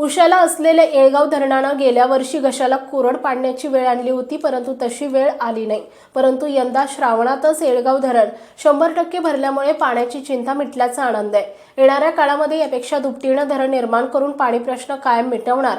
उशाला असलेल्या येळगाव धरणानं गेल्या वर्षी घशाला कोरड पाडण्याची वेळ आणली होती परंतु तशी वेळ आली नाही. परंतु यंदा श्रावणातच येळगाव धरण शंभर टक्के भरल्यामुळे पाण्याची चिंता मिटल्याचा आनंद आहे. येणाऱ्या काळामध्ये यापेक्षा दुपटीनं धरण निर्माण करून पाणी प्रश्न कायम मिटवणार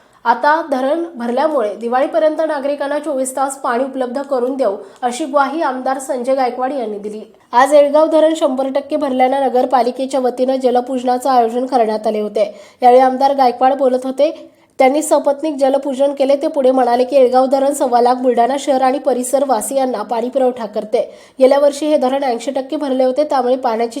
आता धरण भरल्यामुळे दिवाळीपर्यंत नागरिकांना चोवीस तास पाणी उपलब्ध करून देऊ अशी ग्वाही आमदार संजय गायकवाड यांनी दिली. आज येळगाव धरण शंभर टक्के भरल्यानं नगरपालिकेच्या वतीनं जलपूजनाचं आयोजन करण्यात आले होते. यावेळी आमदार गायकवाड बोलत होते त्यांनी सपत्नीक जलपूजन केले ते पुढे म्हणाले की येळगाव धरण सव्वा लाख बुलढाणा शहर आणि परिसर वासियांना पाणी पुरवठा करते. गेल्या वर्षी हे धरण ऐंशी टक्के भरले होते त्यामुळे पाण्याची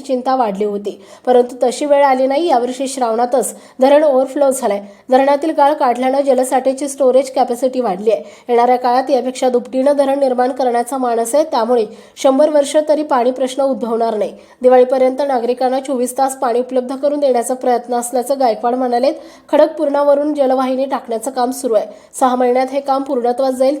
चिंता वाढली होती. परंतु तशी वेळ आली नाही यावर्षी श्रावणातच धरण ओव्हरफ्लो झालंय. धरणातील गाळ काढल्यानं जलसाठ्याची स्टोरेज कॅपॅसिटी वाढली आहे. येणाऱ्या काळात यापेक्षा दुपटीनं धरण निर्माण करण्याचा मानस आहे त्यामुळे शंभर वर्ष तरी पाणी प्रश्न उद्भवणार नाही. दिवाळीपर्यंत नागरिकांना चोवीस तास पाणी उपलब्ध करून देण्याचा प्रयत्न असल्याचं गायकवाड म्हणाले खडकपूर्णावरून जलवाहिनी टाकण्याचं काम सुरू आहे. सहा महिन्यात हे काम पूर्णत्वास जाईल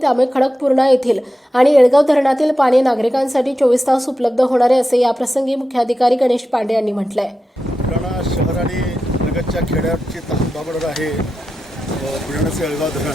त्यामुळे खडकपूर्णा येथील आणि येळगाव धरणातील पाणी नागरिकांसाठी चोवीस तास उपलब्ध होणार आहे असे याप्रसंगी मुख्याधिकारी गणेश पांडे यांनी म्हटलंय. बुलढाणा शहर आणि लगतच्या खेड्याची तांबाबडर आहे बुलढाण्याचं येळगाव धरण.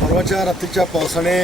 परवाच्या रात्रीच्या पावसाने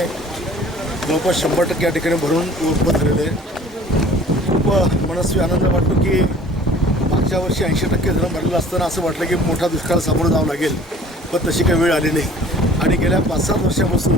जवळपास शंभर टक्के या ठिकाणी भरून उप झालेले खूप मनस्वी आनंद वाटतो की मागच्या वर्षी ऐंशी टक्के धरण भरलेलं असताना असं वाटलं की मोठा दुष्काळ सामोरं जावं लागेल. पण तशी काही वेळ आली नाही. आणि गेल्या पाच सात वर्षापासून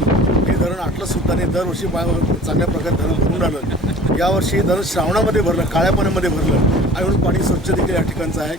हे धरण आटलं सुद्धा आणि दरवर्षी चांगल्या प्रकारे धरण भरून आलं यावर्षी धरण श्रावणामध्ये भरलं काळ्या पाण्यामध्ये भरलं. आणि म्हणून पाणी स्वच्छ देखील या ठिकाणचं आहे.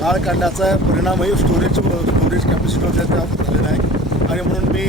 काळ काढण्याचा परिणामही स्टोरेज स्टोरेज कॅपॅसिटीवर त्या झालेला आहे. आणि म्हणून मी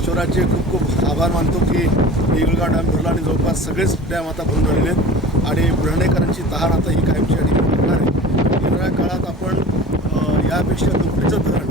ईश्वराचे खूप खूप आभार मानतो की वेगवेगळा डॅम भरला आणि जवळपास सगळेच डॅम आता भरून राहिलेले आहेत. आणि बुलढाणेकरांची तहान आता ही कायमची या ठिकाणी आहे येणाऱ्या काळात आपण अ, यापेक्षा दुपटीचं धरण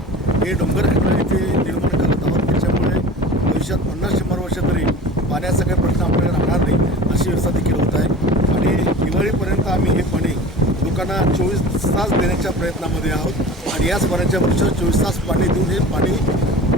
हे डोंगर खंडा येथे निर्माण करत आहोत. त्याच्यामुळे भविष्यात पन्नास शंभर वर्ष तरी पाण्याचा काही प्रश्न आपल्याला राहणार नाही अशी व्यवस्था देखील होत आहे. आणि दिवाळीपर्यंत आम्ही हे पाणी लोकांना चोवीस तास देण्याच्या प्रयत्नामध्ये आहोत. आणि याच पाण्याच्या वर्षात चोवीस तास पाणी देऊन हे पाणी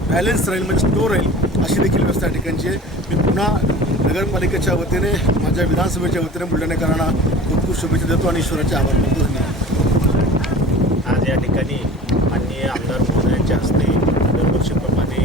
बॅलन्स राहील म्हणजे स्टोर राहील अशी देखील व्यवस्था या ठिकाणची आहे. मी पुन्हा नगरपालिकेच्या वतीने माझ्या विधानसभेच्या वतीने बुलढाणेकरांना खूप खूप शुभेच्छा देतो आणि ईश्वराचे आभार मानतो. धन्यवाद. या ठिकाणी माननीय आमदार महोदयांच्या हस्ते दरवर्षीप्रमाणे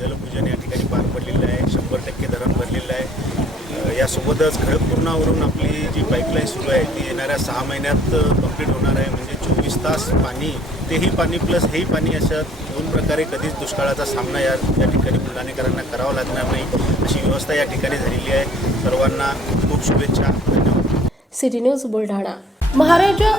जलपूजन या ठिकाणी पार पडलेलं आहे. शंभर टक्के धरण भरलेलं आहे. यासोबतच खडकपूर्णावरून आपली जी पाईपलाईन सुरू आहे ती येणाऱ्या सहा महिन्यात कंप्लीट होणार आहे. म्हणजे चोवीस तास पाणी तेही पाणी प्लस हेही पाणी अशा दोन प्रकारे कधीच दुष्काळाचा सामना या या ठिकाणी बुलढाणेकरांना करावा लागणार नाही. अशी व्यवस्था या ठिकाणी झालेली आहे. सर्वांना खूप शुभेच्छा. धन्यवाद. City news Buldhana. Maharaja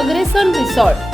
Agrasen resort.